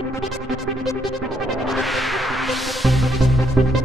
Thank you.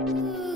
Ooh.